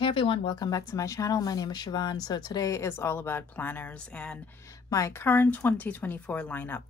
Hey everyone, welcome back to my channel. My name is Chevonne. So today is all about planners and my current 2024 lineup.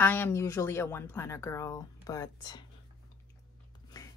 I am usually a one planner girl, but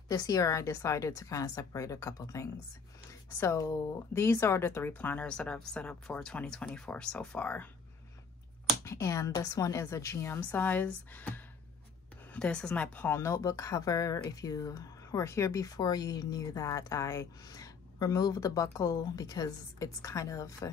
this year I decided to kind of separate a couple things. So these are the three planners that I've set up for 2024 so far. And this one is a GM size. This is my Paul notebook cover. If you were here before, you knew that I removed the buckle because it's kind of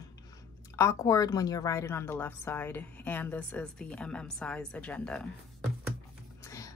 awkward when you're writing on the left side. And this is the MM size agenda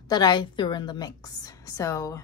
that I threw in the mix. So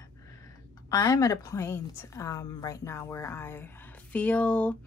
I'm at a point um, right now where I feel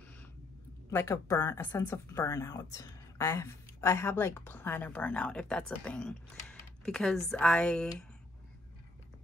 like a burn, a sense of burnout. I have, I have like planner burnout, if that's a thing, because I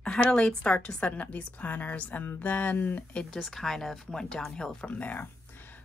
I had a late start to setting up these planners and then it just kind of went downhill from there.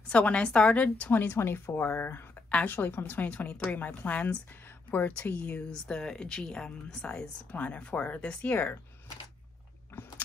So when I started 2024, actually from 2023, my plans were to use the GM size planner for this year.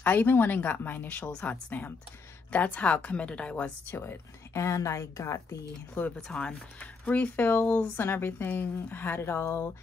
I even went and got my initials hot stamped. That's how committed I was to it. And I got the Louis Vuitton refills and everything, had it all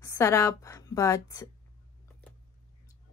set up, but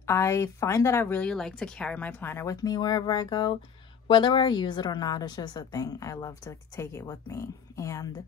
I find that I really like to carry my planner with me wherever I go. Whether I use it or not, it's just a thing. I love to take it with me. And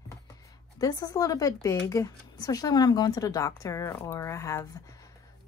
this is a little bit big, especially when I'm going to the doctor or I have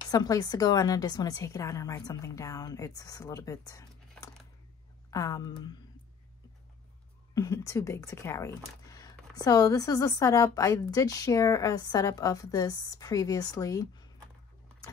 someplace to go and I just want to take it out and write something down. It's just a little bit um, too big to carry. So this is the setup. I did share a setup of this previously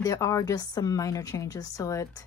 there are just some minor changes to it.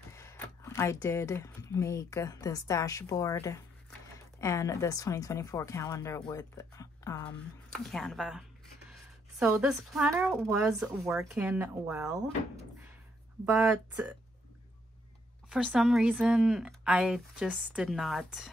I did make this dashboard and this 2024 calendar with um, canva. So this planner was working well but for some reason i just did not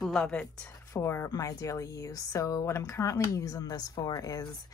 love it for my daily use. So what i'm currently using this for is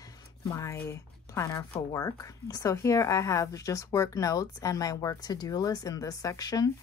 my planner for work. So here I have just work notes and my work to-do list in this section.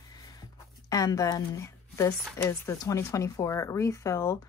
And then this is the 2024 refill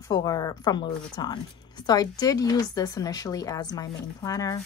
for from Louis Vuitton. So I did use this initially as my main planner.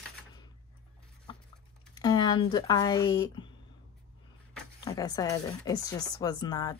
And I, like I said, it just was not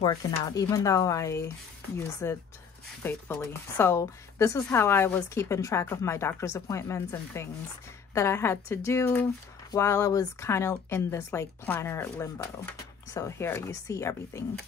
working out, even though I use it faithfully. So this is how I was keeping track of my doctor's appointments and things that I had to do while I was kind of in this like planner limbo. So here you see everything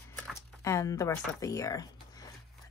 and the rest of the year.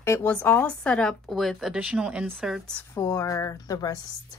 It was all set up with additional inserts for the rest,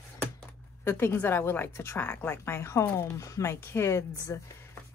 the things that I would like to track, like my home, my kids,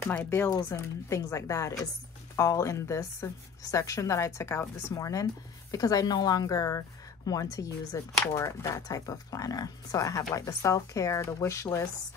my bills and things like that is all in this section that I took out this morning because I no longer want to use it for that type of planner. So I have like the self-care, the wish list,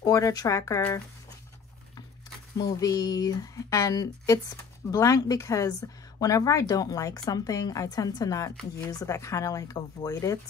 order tracker, movie, and it's blank because whenever I don't like something, I tend to not use it. I kind of like avoid it.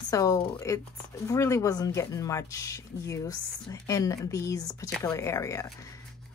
So it really wasn't getting much use in these particular area.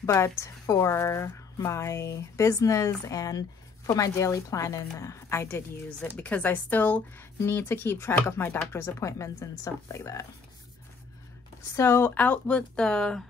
But for my business and for my daily planning, I did use it because I still need to keep track of my doctor's appointments and stuff like that. So out with the,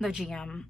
the GM,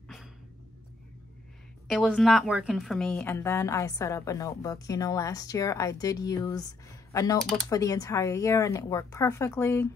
it was not working for me. And then I set up a notebook. You know, last year I did use a notebook for the entire year and it worked perfectly.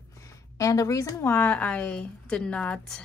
And the reason why I did not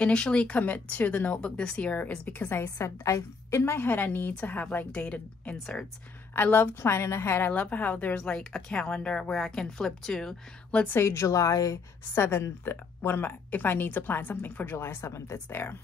initially commit to the notebook this year is because I said I in my head I need to have like dated inserts. I love planning ahead. I love how there's like a calendar where I can flip to let's say July 7th. What am I if I need to plan something for July 7th, it's there.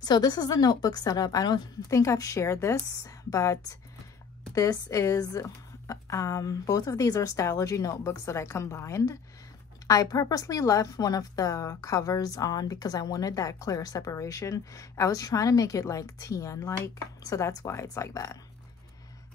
So this is the notebook setup. I don't think I've shared this, but this is um, both of these are Stalogy notebooks that I combined. I purposely left one of the covers on because I wanted that clear separation. I was trying to make it like TN-like, so that's why it's like that.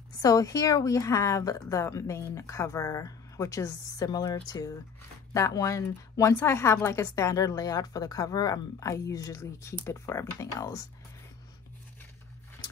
So here we have the main cover, which is similar to that one once i have like a standard layout for the cover I'm, i usually keep it for everything else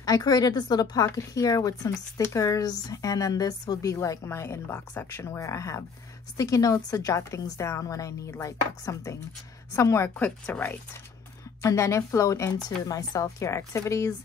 i created this little pocket here with some stickers and then this will be like my inbox section where i have sticky notes to jot things down when i need like something somewhere quick to write. And then it flowed into my self-care activities.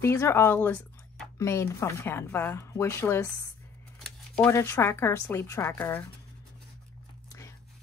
These are all made from canva. Wish list order tracker sleep tracker.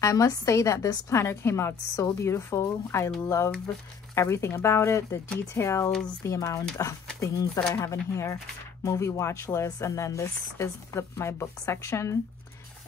I must say that this planner came out so beautiful. I love everything about it, the details, the amount of things that I have in here, movie watch list, and then this is the, my book section,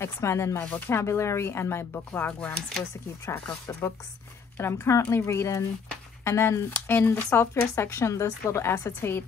expanding my vocabulary and my book log where I'm supposed to keep track of the books that I'm currently reading. And then in the self-care section, this little acetate,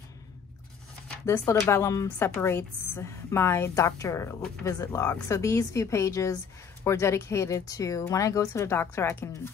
this little vellum separates my doctor visit log. So these few pages were dedicated to when I go to the doctor, I can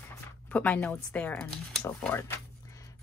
put my notes there and so forth.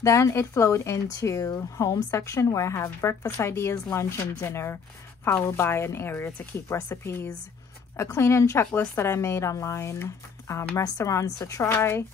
Then it flowed into home section where I have breakfast ideas, lunch, and dinner, followed by an area to keep recipes, a cleaning checklist that I made online, um, restaurants to try,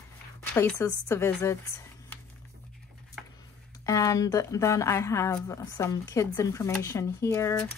places to visit, and then I have some kids information here.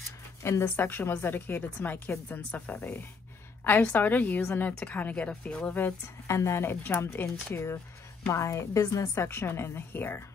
In this section was dedicated to my kids and stuff that they I started using it to kind of get a feel of it and then it jumped into my business section in here.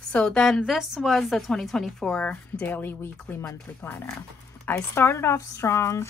So then this was the 2024 daily, weekly, monthly planner. I started off strong.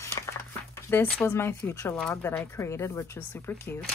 This was my future log that I created, which was super cute.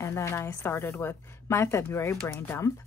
And then I started with my February brain dump.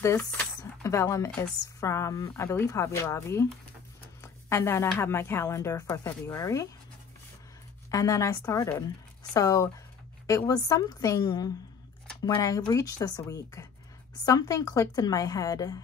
This vellum is from, I believe, Hobby Lobby. And then I have my calendar for February and then I started. So it was something when I reached this week, something clicked in my head.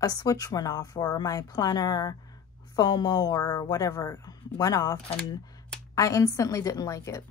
A switch went off or my planner FOMO or whatever went off and I instantly didn't like it.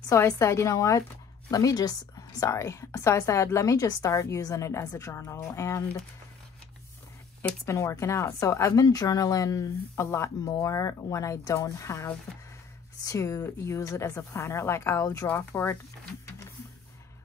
So I said, you know what? Let me just, sorry. So I said, let me just start using it as a journal. And it's been working out. So I've been journaling a lot more when I don't have to use it as a planner. Like I'll draw for it.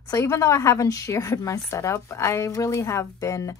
So even though I haven't shared my setup, I really have been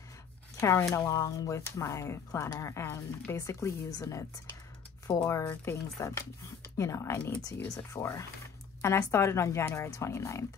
carrying along with my planner and basically using it for things that, you know, I need to use it for. And I started on January 29th.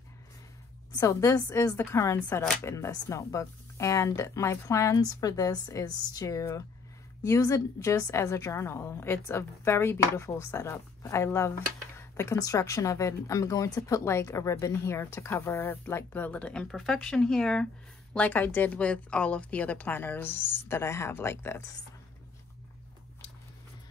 So this is the current setup in this notebook. And my plans for this is to use it just as a journal. It's a very beautiful setup. I love the construction of it. I'm going to put like a ribbon here to cover like the little imperfection here like i did with all of the other planners that i have like this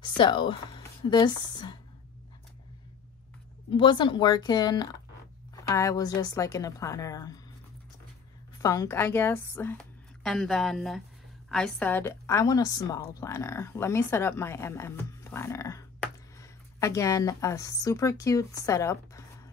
so this wasn't working i was just like in a planner funk, I guess. And then I said, I want a small planner. Let me set up my MM planner. Again, a super cute setup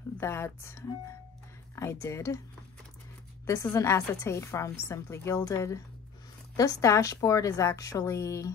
that I did. This is an acetate from Simply Gilded. This dashboard is actually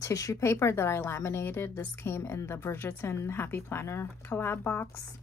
tissue paper that I laminated. This came in the Bridgerton Happy Planner collab box.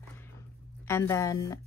And then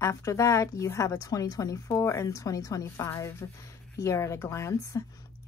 after that, you have a 2024 and 2025 year at a glance.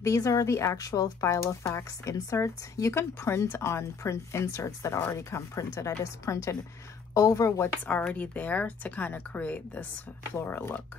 These are the actual Filofax inserts. You can print on print inserts that already come printed. I just printed over what's already there to kind of create this floral look.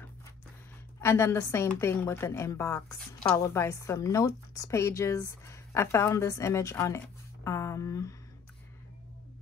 And then the same thing with an inbox, followed by some notes pages. I found this image on um,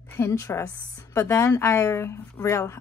Pinterest, but then I real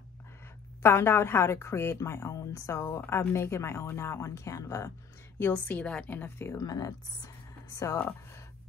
found out how to create my own. So I'm making my own now on Canva. You'll see that in a few minutes. So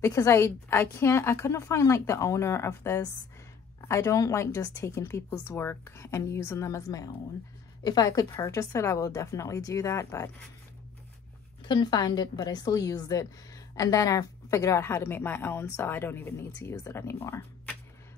because I, I can't, I couldn't find like the owner of this. I don't like just taking people's work and using them as my own. If I could purchase it, I will definitely do that, but couldn't find it, but I still used it. And then I figured out how to make my own, so I don't even need to use it anymore.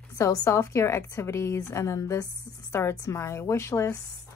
So self-care activities, and then this starts my wish list,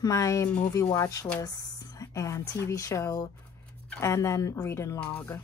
my movie watch list, and TV show, and then read and log.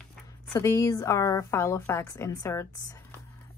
So these are Filofax inserts,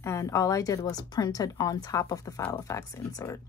and all I did was print it on top of the Filofax insert.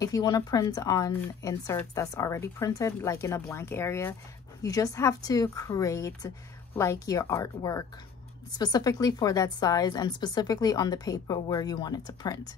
If you want to print on inserts that's already printed, like in a blank area, you just have to create like your artwork specifically for that size and specifically on the paper where you want it to print.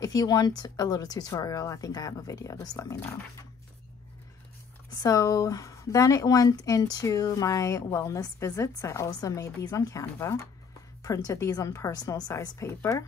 If you want a little tutorial, I think I have a video, just let me know. So then it went into my wellness visits. I also made these on Canva, printed these on personal size paper.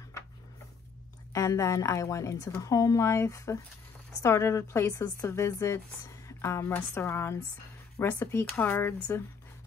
And then I went into the home life, started with places to visit, um, restaurants, recipe cards,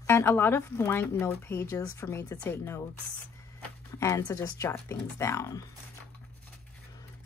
and a lot of blank note pages for me to take notes and to just jot things down.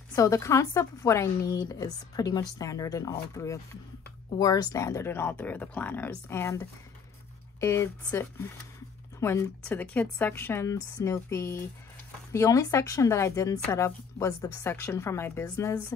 So the concept of what I need is pretty much standard in all three of were standard in all three of the planners. And it went to the kids section, Snoopy. The only section that I didn't set up was the section for my business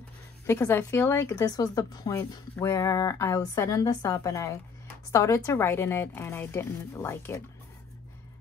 because I feel like this was the point where I was setting this up and I started to write in it and I didn't like it.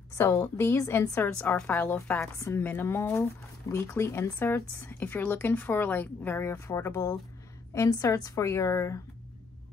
So these inserts are Filofax minimal weekly inserts. If you're looking for like very affordable inserts for your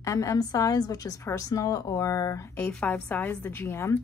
MM size, which is personal, or A5 size, the GM.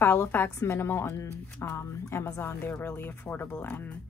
Filofax Minimal on um, Amazon, they're really affordable and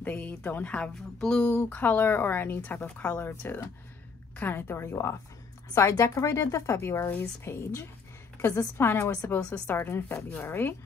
they don't have blue color or any type of color to kind of throw you off. So I decorated the February's page because this planner was supposed to start in February.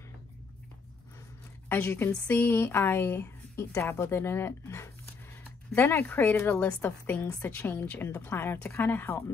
As you can see, I dabbled in it. Then I created a list of things to change in the planner to kind of help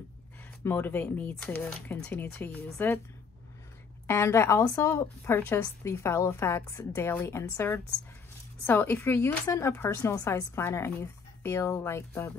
motivate me to continue to use it. And I also purchased the Filofax daily inserts. So if you're using a personal size planner and you feel like the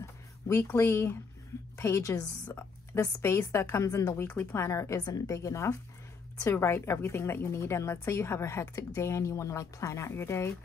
weekly pages, the space that comes in the weekly planner isn't big enough to write everything that you need. And let's say you have a hectic day and you want to like plan out your day.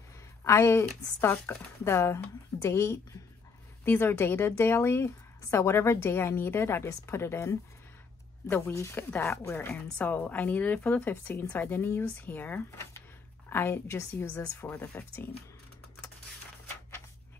I stuck the date. These are dated daily. So whatever day I needed, I just put it in the week that we're in. So I needed it for the 15, so I didn't use here. I just use this for the 15.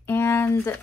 And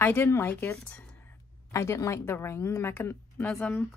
I didn't like it. I didn't like the ring mechanism.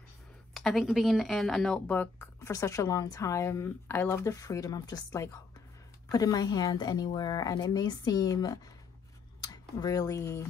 I think being in a notebook for such a long time, I love the freedom of just like putting my hand anywhere. And it may seem really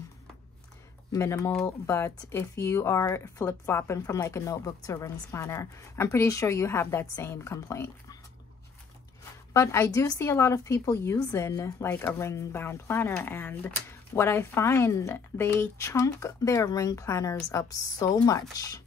minimal but if you are flip-flopping from like a notebook to a ring planner i'm pretty sure you have that same complaint. But i do see a lot of people using like a ring bound planner and what i find they chunk their ring planners up so much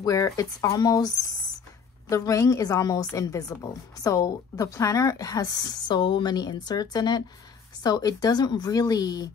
where it's almost the ring is almost invisible. So the planner has so many inserts in it so it doesn't really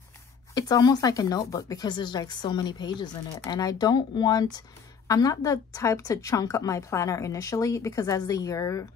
it's almost like a notebook because there's like so many pages in it. And I don't want I'm not the type to chunk up my planner initially because as the year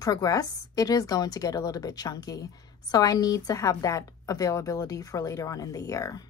progress it is going to get a little bit chunky. So I need to have that availability for later on in the year.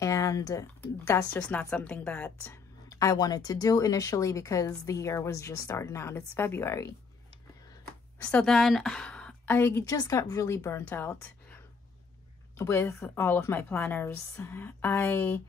And that's just not something that I wanted to do initially because the year was just starting out. It's February. So then I just got really burnt out with all of my planners. I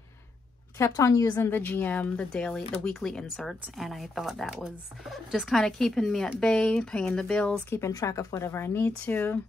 kept on using the GM, the daily, the weekly inserts, and I thought that was just kind of keeping me at bay, paying the bills, keeping track of whatever I need to.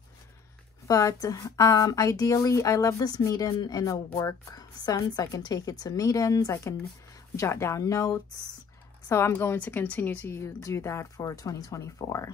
But um, ideally, I love this meeting in a work sense. I can take it to meetings. I can jot down notes. So I'm going to continue to do that for 2024.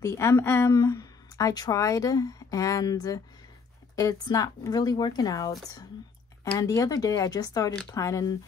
The MM, I tried and it's not really working out. And the other day, I just started planning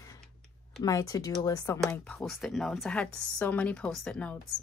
my to-do list on like post-it notes. I had so many post-it notes.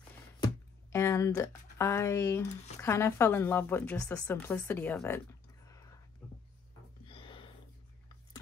And I kind of fell in love with just the simplicity of it.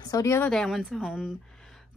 So the other day, I went to home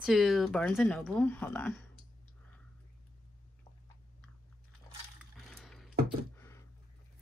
to Barnes & Noble. Hold on.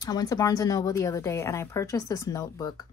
I went to Barnes & Noble the other day and I purchased this notebook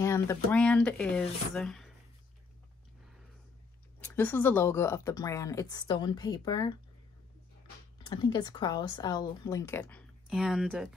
and the brand is this is the logo of the brand it's stone paper i think it's karst i'll link it and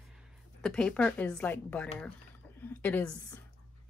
the paper is like butter it is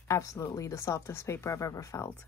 absolutely the softest paper I've ever felt.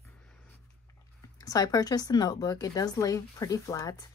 So I purchased a notebook. It does lay pretty flat.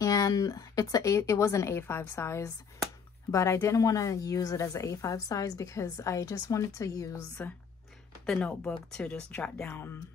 And it's a, it was an A5 size. But I didn't want to use it as an A5 size because I just wanted to use the notebook to just jot down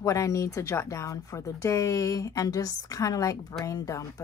what I need to jot down for the day and just kind of like brain dump.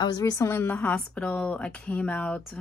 I was recently in the hospital. I came out.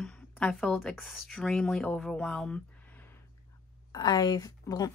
I felt extremely overwhelmed. I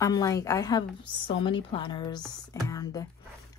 I'm like I have so many planners and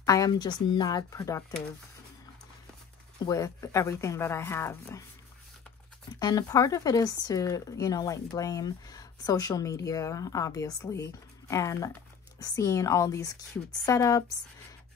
I am just not productive with everything that I have. And a part of it is to, you know, like blame social media, obviously, and seeing all these cute setups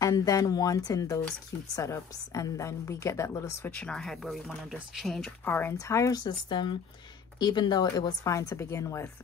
and then wanting those cute setups. And then we get that little switch in our head where we want to just change our entire system, even though it was fine to begin with.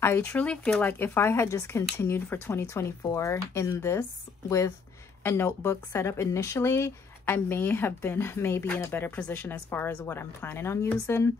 I truly feel like if I had just continued for 2024 in this with a notebook setup initially, I may have been maybe in a better position as far as what I'm planning on using.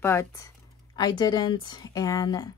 But I didn't and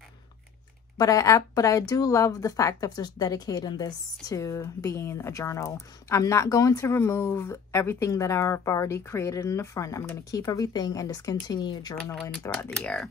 but I but I do love the fact of just dedicating this to being a journal. I'm not going to remove everything that I've already created in the front. I'm going to keep everything and just continue journaling throughout the year.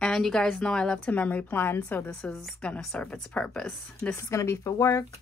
And you guys know I love to memory plan, so this is going to serve its purpose. This is going to be for work.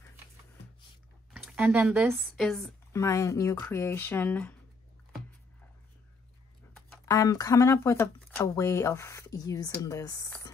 And then this is my new creation. I'm coming up with a, a way of using this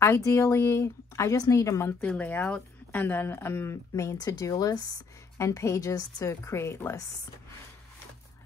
Ideally, I just need a monthly layout and then a main to-do list and pages to create lists.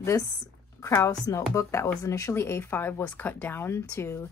This Karst notebook that was initially A5 was cut down to,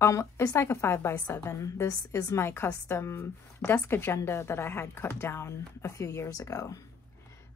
um, it's like a 5 by 7 This is my custom desk agenda that I had cut down a few years ago.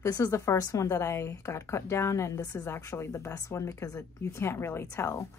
This is the first one that I got cut down and this is actually the best one because it, you can't really tell.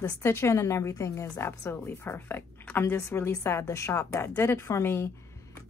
The stitching and everything is absolutely perfect. I'm just really sad the shop that did it for me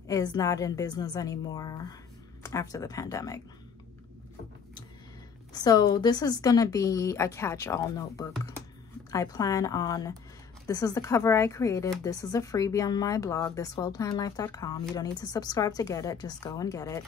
is not in business anymore after the pandemic. So this is going to be a catch-all notebook. I plan on, this is the cover I created. This is a freebie on my blog, thiswellplannedlife.com. You don't need to subscribe to get it. Just go and get it.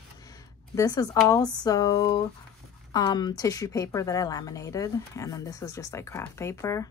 This is also um, tissue paper that I laminated. And then this is just like craft paper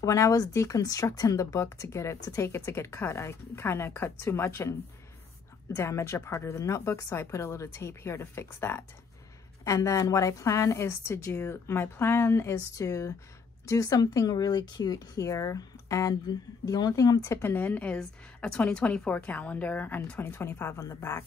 when I was deconstructing the book to get it, to take it to get cut, I kind of cut too much and damaged a part of the notebook. So I put a little tape here to fix that. And then what I plan is to do, my plan is to do something really cute here. And the only thing I'm tipping in is a 2024 calendar and 2025 on the back.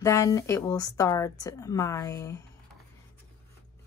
Then it will start my,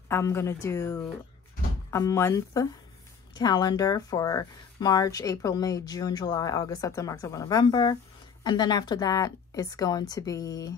I'm to do a month calendar for March, April, May, June, July, August, September, October, November. And then after that, it's going to be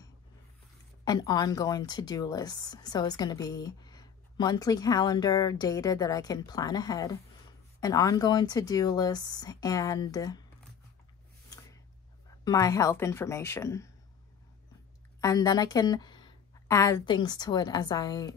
an ongoing to-do list. So it's going to be monthly calendar data that I can plan ahead, an ongoing to-do list, and my health information. And then I can add things to it as I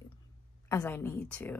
as I need to.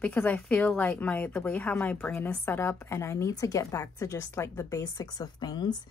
Because I feel like my the way how my brain is set up and I need to get back to just like the basics of things.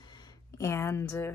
And uh,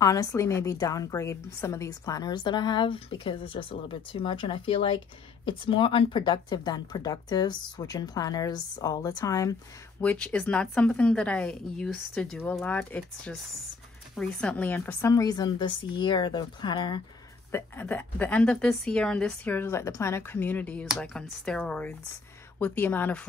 honestly maybe downgrade some of these planners that I have because it's just a little bit too much. And I feel like it's more unproductive than productive switching planners all the time which is not something that I used to do a lot. It's just recently and for some reason this year the planner the, the, the end of this year and this year is like the planet community is like on steroids with the amount of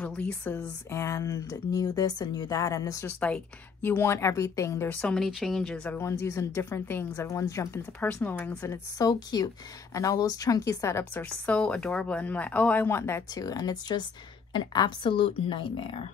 releases and new this and new that and it's just like you want everything. There's so many changes. Everyone's using different things. Everyone's jumping to personal rings and it's so cute. And all those chunky setups are so adorable and I'm like oh I want that too. And it's just an absolute nightmare.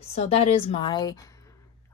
So that is my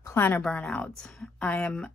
planner burnout I am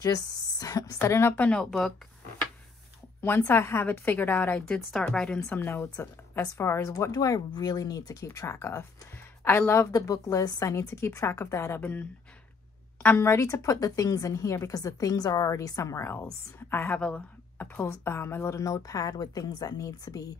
just setting up a notebook. Once I have it figured out, I did start writing some notes as far as what do I really need to keep track of. I love the book list. I need to keep track of that. I've been, I'm ready to put the things in here because the things are already somewhere else. I have a, a post, um, a little notepad with things that need to be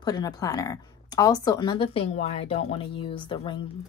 put in a planner. Also, another thing why I don't want to use the ring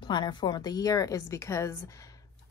planner form of the year is because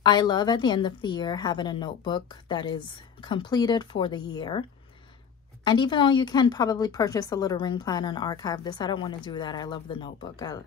I love at the end of the year having a notebook that is completed for the year. And even though you can probably purchase a little ring planner and archive this, I don't want to do that. I love the notebook. I,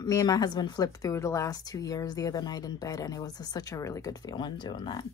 me and my husband flipped through the last two years the other night in bed and it was such a really good feeling doing that.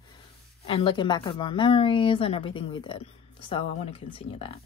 And looking back at our memories and everything we did. So I want to continue that.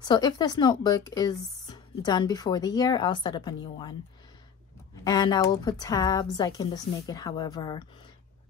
So if this notebook is done before the year, I'll set up a new one and I will put tabs. I can just make it however.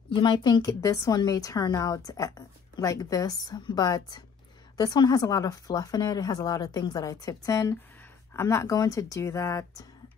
You might think this one may turn out eh, like this, but this one has a lot of fluff in it. It has a lot of things that I tipped in. I'm not going to do that.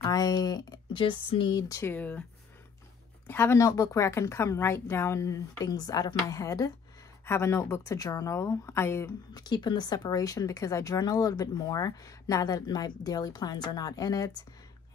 I just need to have a notebook where I can come write down things out of my head. Have a notebook to journal. I keep in the separation because I journal a little bit more now that my daily plans are not in it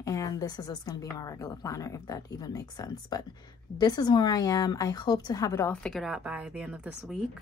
and this is just going to be my regular planner if that even makes sense. But this is where I am. I hope to have it all figured out by the end of this week.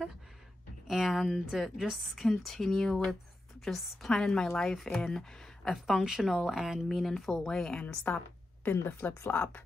And uh, just continue with just planning my life in a functional and meaningful way and stop in the flip-flop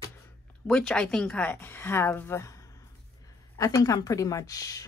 which I think I have I think I'm pretty much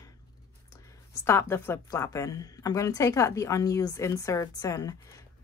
stop the flip-flopping. I'm going to take out the unused inserts and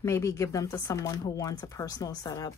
maybe give them to someone who wants a personal setup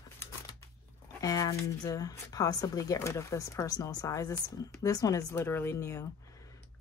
and uh, possibly get rid of this personal size. This, this one is literally new.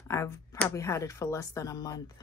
I've probably had it for less than a month.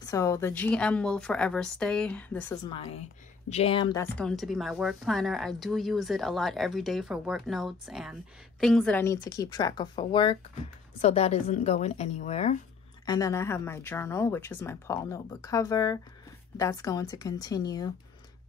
So the GM will forever stay. This is my jam. That's going to be my work planner. I do use it a lot every day for work notes and things that I need to keep track of for work. So that isn't going anywhere. And then I have my journal, which is my Paul notebook cover that's going to continue.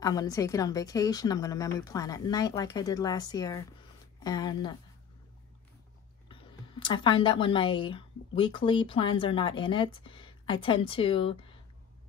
I'm going to take it on vacation. I'm going to memory plan at night like I did last year. And I find that when my weekly plans are not in it, I tend to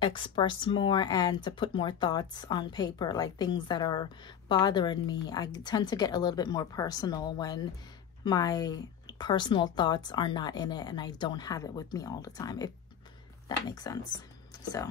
express more and to put more thoughts on paper, like things that are bothering me. I tend to get a little bit more personal when my personal thoughts are not in it and I don't have it with me all the time, if that makes sense. So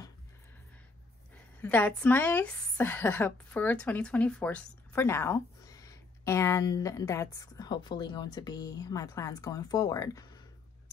that's my setup for 2024 for now. And that's hopefully going to be my plans going forward.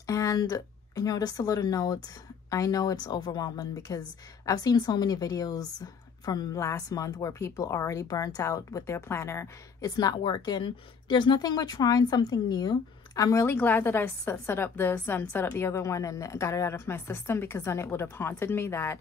And, you know, just a little note, I know it's overwhelming because I've seen so many videos from last month where people already burnt out with their planner. It's not working. There's nothing with trying something new. I'm really glad that I set up this and set up the other one and got it out of my system because then it would have haunted me that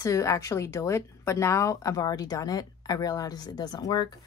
to actually do it. But now I've already done it. I realize it doesn't work.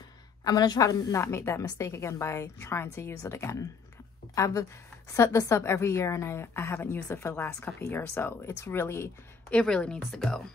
I'm going to try to not make that mistake again by trying to use it again. I've set this up every year and I, I haven't used it for the last couple years. So it's really, it really needs to go.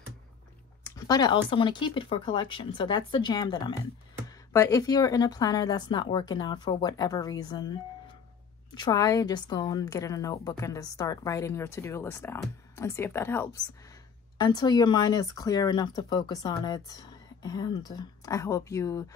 But I also want to keep it for collection. So that's the jam that I'm in. But if you're in a planner that's not working out for whatever reason, try just go and get in a notebook and just start writing your to-do list down and see if that helps until your mind is clear enough to focus on it. And I hope you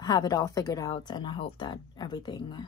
have it all figured out and I hope that everything,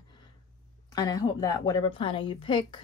and I hope that whatever planner you pick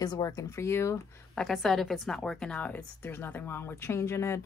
is working for you. Like I said, if it's not working out, it's there's nothing wrong with changing it.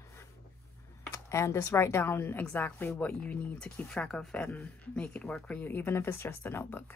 And just write down exactly what you need to keep track of and make it work for you, even if it's just a notebook.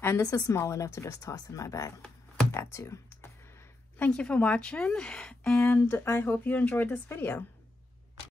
And this is small enough to just toss in my bag. That too. Thank you for watching and I hope you enjoyed this video.